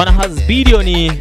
Bwana video ni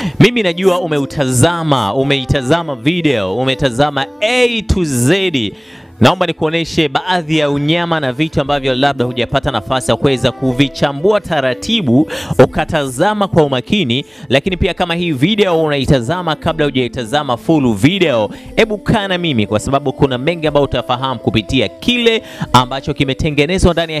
mimi najua umeutazama, umeitazama video, umetazama A to Z. Naomba nikuoneshe baadhi ya unyama na vitu ambavyo labda hujapata nafasi ya kuweza kuvichambua taratibu, ukatazama kwa umakini. Lakini pia kama hii video unaitazama kabla hujaitazama full video, hebu kaa na mimi, kwa sababu kuna mengi ambayo utafahamu kupitia kile ambacho kimetengenezwa ndani ya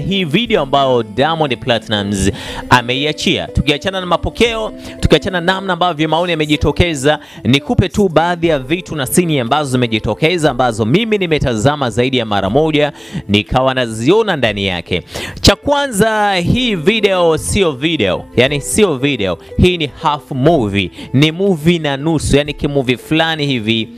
hii video ambayo Diamond Platnumz ameiachia. Tukiachana na mapokeo, tukiachana na namna ambavyo maoni yamejitokeza, nikupe tu baadhi ya vitu na sini ambazo zimejitokeza ambazo mimi nimetazama zaidi ya mara moja nikawa naziona ndani yake. Cha kwanza, hii video sio video, yani sio video, hii ni half movie, ni movie na nusu, yani kimovie fulani hivi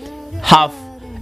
half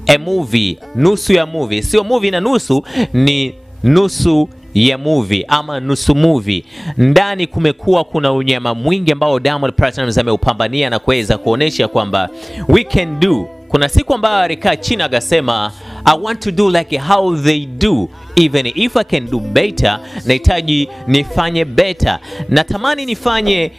a movie, nusu ya movie, sio movie na nusu, ni nusu ya movie ama nusu movie. Ndani kumekuwa kuna unyama mwingi ambao Diamond Platnumz ameupambania na kuweza kuonesha kwamba we can do. Kuna siku ambayo alikaa chini akasema I want to do like how they do even if I can do better, nahitaji nifanye better, natamani nifanye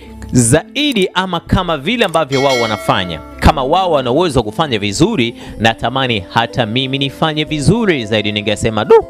zaidi ama kama vile ambavyo wao wanafanya. Kama wao wana uwezo wa kufanya vizuri, natamani hata mimi nifanye vizuri zaidi. Ningesema du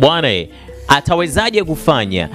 bwana, atawezaje kufanya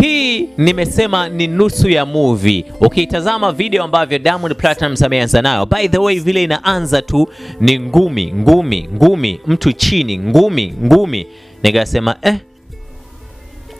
hii? Nimesema ni nusu ya movie. Ukitazama video ambavyo Diamond Platnumz ameanza nayo, by the way, vile inaanza tu ni ngumi ngumi ngumi, mtu chini, ngumi ngumi, nikasema eh,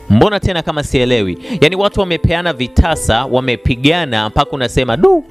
mbona tena kama sielewi? Yaani watu wamepeana vitasa, wamepigana mpaka unasema du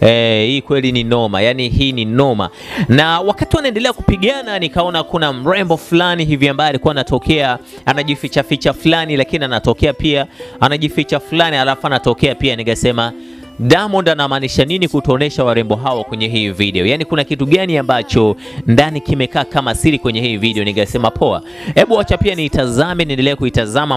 Eh, hii kweli ni noma, yani hii ni noma. Na wakati wanaendelea kupigana, nikaona kuna mrembo fulani hivi ambaye alikuwa anatokea anajificha ficha fulani, lakini anatokea pia anajificha fulani, alafu anatokea pia. Nikasema Diamond anamaanisha nini kutuonesha warembo hawa kwenye hii video? Yaani kuna kitu gani ambacho ndani kimekaa kama siri kwenye hii video? Nikasema poa, hebu acha pia niitazame, niendelee kuitazama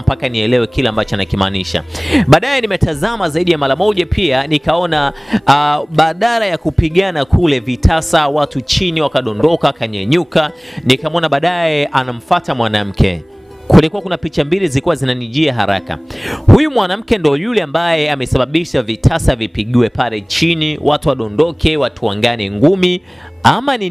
mpaka nielewe kile ambacho anakimaanisha. Baadaye nimetazama zaidi ya mara moja, pia nikaona uh, badala ya kupigana kule vitasa, watu chini wakadondoka, akanyenyuka, nikamwona baadaye anamfata mwanamke kulikuwa kuna picha mbili zilikuwa zinanijia haraka. Huyu mwanamke ndo yule ambaye amesababisha vitasa vipigiwe pale chini, watu wadondoke, watu wangane ngumi, ama ni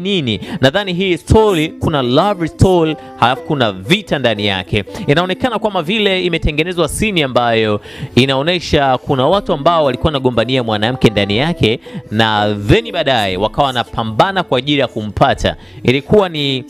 nini? Nadhani hii story kuna love story, halafu kuna vita ndani yake. Inaonekana kama vile imetengenezwa sini ambayo inaonyesha kuna watu ambao walikuwa wanagombania mwanamke ndani yake, na then baadaye wakawa wanapambana kwa ajili ya kumpata. Ilikuwa ni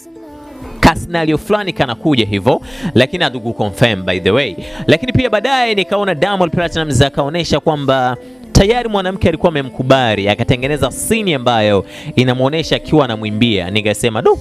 kasnario fulani kanakuja hivyo, lakini hatuku confirm by the way. Lakini pia baadaye nikaona Diamond Platnumz akaonyesha kwamba tayari mwanamke alikuwa amemkubali, akatengeneza sini ambayo inamwonyesha akiwa anamwimbia. Nikasema du,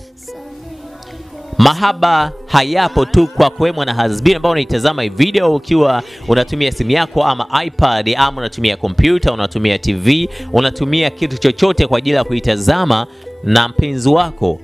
mahaba hayapo tu kwa kwemwa na Hasbin ambao unaitazama hii video ukiwa unatumia simu yako ama iPad ama unatumia kompyuta, unatumia TV, unatumia kitu chochote kwa ajili ya kuitazama na mpenzi wako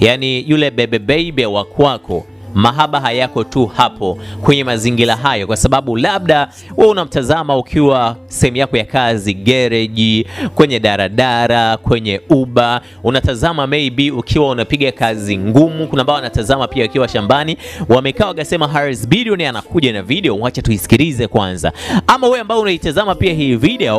yaani yule bebe baby wa kwako. Mahaba hayako tu hapo kwenye mazingira hayo, kwa sababu labda wewe unamtazama ukiwa sehemu yako ya kazi, gereji, kwenye daradara, kwenye uba, unatazama maybe ukiwa unapiga kazi ngumu. Kuna ambao wanatazama pia ukiwa shambani, wamekaa wakasema Harris Billion anakuja na video, wacha tuisikilize kwanza. Ama wewe ambao unaitazama pia hii video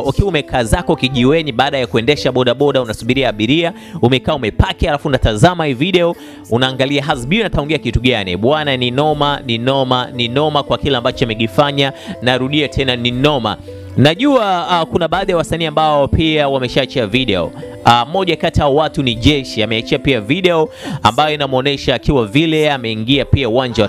ukiwa umekaa zako kijiweni, baada ya kuendesha bodaboda, unasubiria abiria, umekaa umepaki, alafu unatazama hii video, unaangalia Harris Billion ataongea kitu gani bwana ni noma, ni noma, ni noma kwa kile ambacho amekifanya. Narudia tena, ni noma. Najua uh, kuna baadhi ya wasanii ambao pia wameshaachia video. Uh, moja kati ya watu ni Jeshi, ameachia pia video ambayo inamwonyesha akiwa vile ameingia pia uwanja wa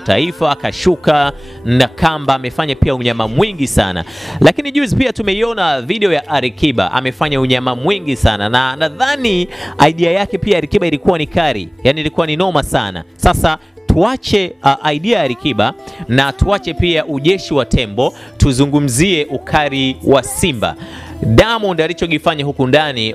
Taifa akashuka na kamba, amefanya pia unyama mwingi sana. Lakini juzi pia tumeiona video ya arikiba amefanya unyama mwingi sana, na nadhani idea yake pia Alikiba ilikuwa ni kari, yani ilikuwa ni noma sana. Sasa tuache uh, idea ya Alikiba na tuache pia ujeshi wa tembo, tuzungumzie ukari wa simba. Diamond alichokifanya huku ndani,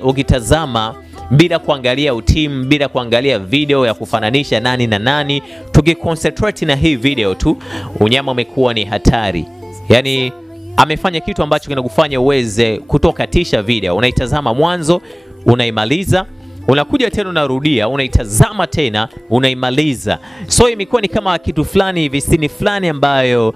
ukitazama bila kuangalia utimu, bila kuangalia video ya kufananisha nani na nani, tukiconcentrate na hii video tu, unyama umekuwa ni hatari. Yani amefanya kitu ambacho kinakufanya uweze kutokatisha video, unaitazama mwanzo, unaimaliza unakuja tena unarudia, unaitazama tena, unaimaliza. So imekuwa ni kama kitu fulani hivi, sini fulani ambayo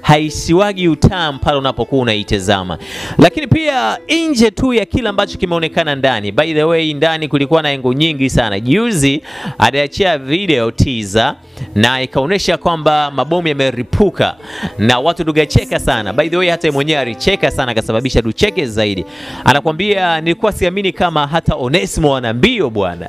haishiwagi utamu pale unapokuwa unaitazama. Lakini pia nje tu ya kile ambacho kimeonekana ndani, by the way, ndani kulikuwa na engo nyingi sana. Juzi aliachia video teaser na ikaonyesha kwamba mabomu yameripuka na watu tukacheka sana. By the way, hata mwenyewe alicheka sana, akasababisha tucheke zaidi. Anakwambia nilikuwa siamini kama hata Onesmo ana mbio bwana.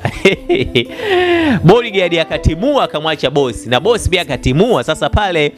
Bodyguard akatimua akamwacha bosi na bosi pia akatimua. Sasa pale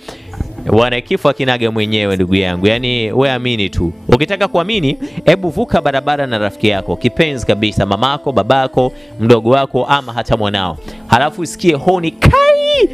Bwana kifo akinaga mwenyewe ndugu yangu, yaani we amini tu. Ukitaka kuamini, hebu vuka barabara na rafiki yako kipenzi kabisa, mamako, babako, mdogo wako, ama hata mwanao, halafu usikie honi kai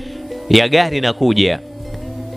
ya gari inakuja.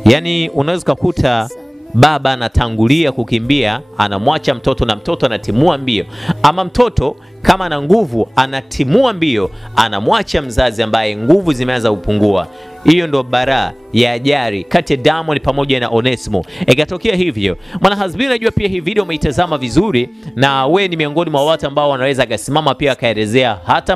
Yaani unaweza ukakuta baba anatangulia kukimbia, anamwacha mtoto na mtoto anatimua mbio, ama mtoto kama ana nguvu anatimua mbio, anamwacha mzazi ambaye nguvu zimeanza kupungua. Hiyo ndo baraa ya ajali kati ya Diamond pamoja na Onesmo. Ikatokea hivyo, Mwana hasbi, najua pia hii video umeitazama vizuri, na we ni miongoni mwa watu ambao wanaweza akasimama pia akaelezea hata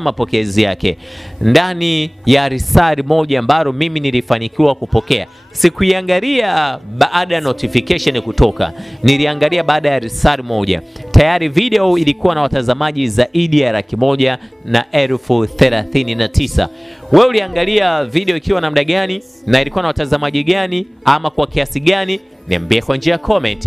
mapokezi yake ndani ya risari moja ambalo mimi nilifanikiwa kupokea. Sikuiangalia baada ya notification kutoka, niliangalia baada ya risari moja. Tayari video ilikuwa na watazamaji zaidi ya laki moja na elfu thelathini na tisa. Wewe uliangalia video ikiwa namna gani na ilikuwa na watazamaji gani ama kwa kiasi gani? Niambie kwa njia ya comment.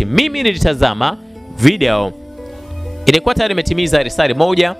Mimi nilitazama video ilikuwa tayari imetimiza risari moja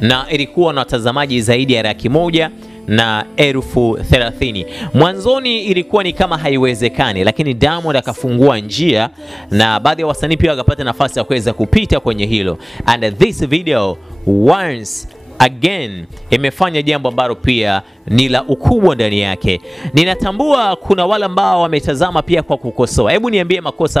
na ilikuwa na watazamaji zaidi ya laki moja na elfu thelathini. Mwanzoni ilikuwa ni kama haiwezekani, lakini Diamond akafungua njia na baadhi ya wasanii pia wakapata nafasi ya kuweza kupita kwenye hilo, and this video once again imefanya jambo ambalo pia ni la ukubwa ndani yake. Ninatambua kuna wale ambao wametazama pia kwa kukosoa. Hebu niambie makosa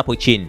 hapo chini,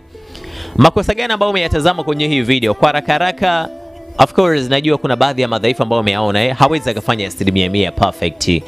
makosa gani ambayo umeyatazama kwenye hii video kwa haraka haraka? Of course najua kuna baadhi ya madhaifu ambayo ameyaona eh, hawezi akafanya asilimia mia perfect,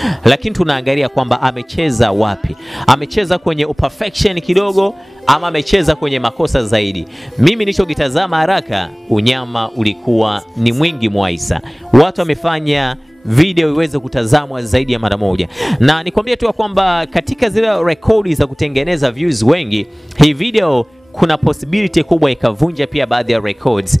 lakini tunaangalia kwamba amecheza wapi. Amecheza kwenye uperfection kidogo ama amecheza kwenye makosa zaidi. Mimi nilichokitazama haraka, unyama ulikuwa ni mwingi Mwaisa, watu wamefanya video iweze kutazamwa zaidi ya mara moja, na nikwambie tu kwamba katika zile rekodi za kutengeneza views wengi, hii video kuna possibility kubwa ikavunja pia baadhi ya records.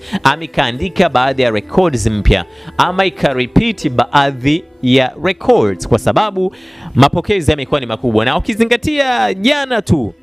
Ama ikaandika baadhi ya records mpya. Ama ikarepeat baadhi ya records, kwa sababu mapokezi yamekuwa ni makubwa, na ukizingatia jana tu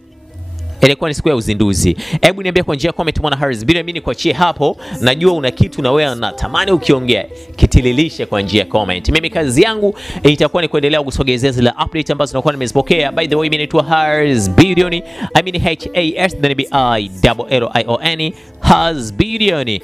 ilikuwa ni siku ya uzinduzi. Hebu niambia kwa njia ya comment mwana Harris, bila mimi nikuachie hapo. Najua una kitu na wewe unatamani ukiongea, kitililishe kwa njia ya comment. Mimi kazi yangu itakuwa ni kuendelea kusogezea zile update ambazo zinakuwa nimezipokea. By the way, mimi naitwa Harris Bilioni, I mean H A S B I double L I O N Harris Bilioni,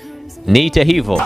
niite hivyo.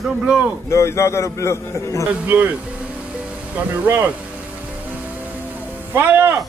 I don't blow. No, he's not gonna blow. Let's blow it. It's gonna be rush. Fire!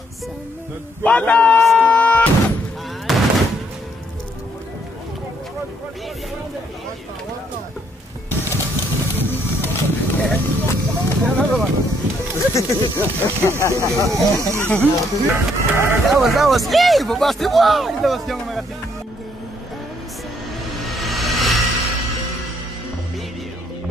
That was that was evil, Basti. Wow, that was young man.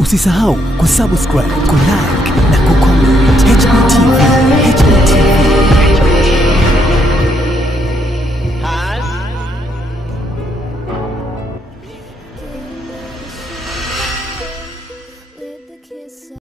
Usisahau kusubscribe, kulike na kucomment. HBTV, HBTV.